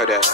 Hold up.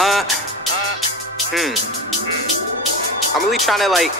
Uh, hmm. I'm really trying to like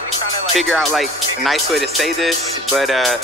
figure out like a nice way to say this, but uh,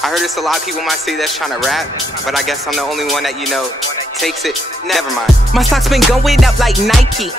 I heard it's a lot of people might say that's trying to rap, but I guess I'm the only one that you know takes it. Never mind. My stock's been going up like Nike.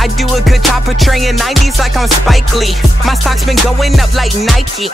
I do a good job portraying 90s like I'm Spike Lee. My stock's been going up like Nike.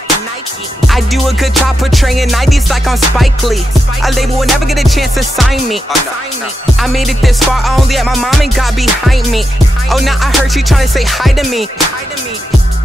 I do a good job portraying 90s like I'm Spike Lee. A label will never get a chance to sign me. Oh. I made it this far, I only had my mom and God behind me. Oh, now I heard she trying to say hi to me.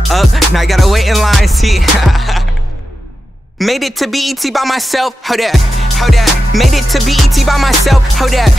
Up, now I gotta wait in line, see. Made it to BET by myself, hold that, hold that. Made it to BET by myself, hold that.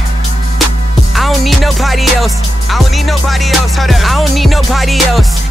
I don't need nobody else. I don't need nobody else. Hold up. I don't need nobody else.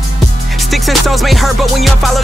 Sticks and stones may hurt, but when you that hurt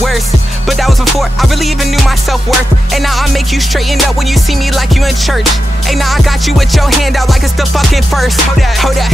worse. But that was before I really even knew my self worth. And now I make you straighten up when you see me like you in church. And now I got you with your hand out like it's the fucking first. Hold that. Hold that.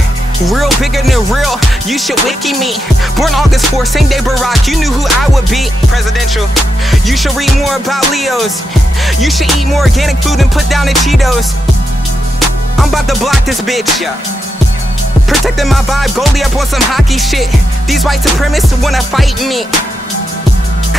Real bigger than real. You should wiki me. Born August 4th, same day Barack. You knew who I would be. Presidential. You should read more about Leos. You should eat more organic food and put down the Cheetos. I'm about to block this bitch. Yeah. Protecting my vibe, Goldie up on some hockey shit. These white supremacists wanna fight me.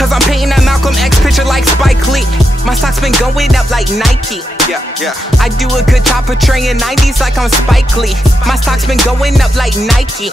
Cause I'm painting that Malcolm X picture like Spike Lee. My stock's been going up like Nike. Yeah. Yeah. I do a good job portraying 90s like I'm Spike Lee. My stock's been going up like Nike.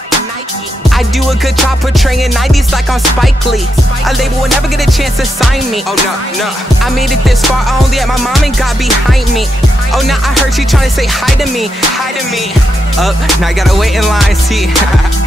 I do a good job portraying 90s like I'm Spike Lee. A label will never get a chance to sign me. Oh no, no. I made it this far, I only had my mom and God behind me. Oh, now I heard she trying to say hi to me. Hi to me. Up, now I gotta wait in line, see.